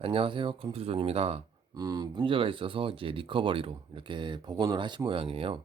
안녕하세요. 컴퓨터존입니다. 음, 문제가 있어서 이제 리커버리로 이렇게 복원을 하신 모양이에요.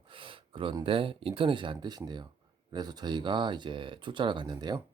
그런데 인터넷이 안 되신대요. 그래서 저희가 이제 출자를 갔는데요.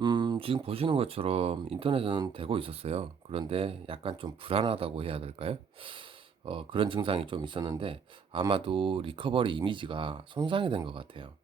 음, 지금 보시는 것처럼 인터넷은 되고 있었어요. 그런데 약간 좀 불안하다고 해야 될까요? 어, 그런 증상이 좀 있었는데 아마도 리커버리 이미지가 손상이 된 것 같아요.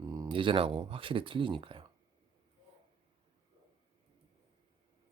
음, 예전하고 확실히 틀리니까요.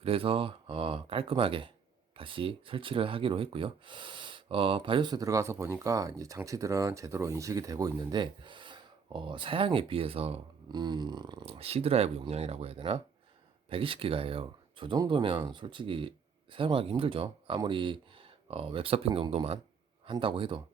그래서 어, 깔끔하게 다시 설치를 하기로 했고요. 어, 바이오스에 들어가서 보니까 이제 장치들은 제대로 인식이 되고 있는데 어, 사양에 비해서 음, C 드라이브 용량이라고 해야 되나? 120기가예요. 저 정도면 솔직히 사용하기 힘들죠. 아무리 어, 웹서핑 정도만 한다고 해도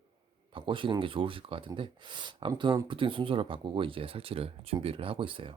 바꾸시는 게 좋으실 것 같은데 아무튼 부팅 순서를 바꾸고 이제 설치를 준비를 하고 있어요.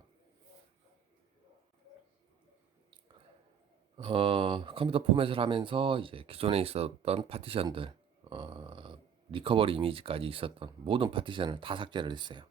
어, 컴퓨터 포맷을 하면서 이제 기존에 있었던 파티션들, 어, 리커버리 이미지까지 있었던 모든 파티션을 다 삭제를 했어요.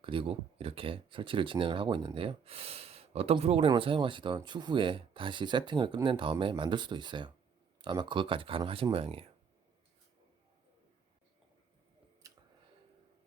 그리고 이렇게 설치를 진행을 하고 있는데요. 어떤 프로그램을 사용하시던 추후에 다시 세팅을 끝낸 다음에 만들 수도 있어요. 아마 그것까지 가능하신 모양이에요.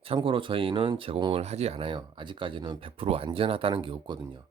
참고로 저희는 제공을 하지 않아요. 아직까지는 100% 안전하다는 게 없거든요.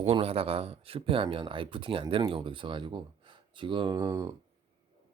뭐 복원을 하다가 실패하면 아예 부팅이 안 되는 경우도 있어가지고 지금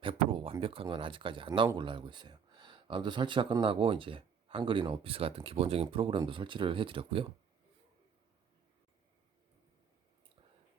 100% 완벽한 건 아직까지 안 나온 걸로 알고 있어요. 아무튼 설치가 끝나고 이제 한글이나 오피스 같은 기본적인 프로그램도 설치를 해드렸고요.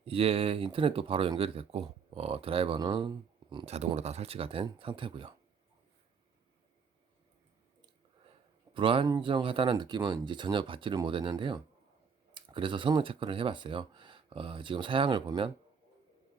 이제 인터넷도 바로 연결이 됐고 어, 드라이버는 음, 자동으로 다 설치가 된 상태고요. 불안정하다는 느낌은 이제 전혀 받지를 못했는데요. 그래서 성능 체크를 해봤어요. 어, 지금 사양을 보면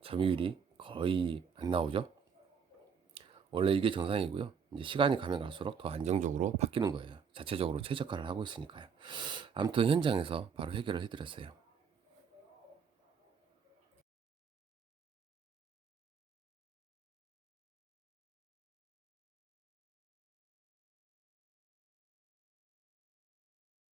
점유율이 거의 안 나오죠. 원래 이게 정상이고요. 이제 시간이 가면 갈수록 더 안정적으로 바뀌는 거예요. 자체적으로 최적화를 하고 있으니까요. 아무튼 현장에서 바로 해결을 해드렸어요.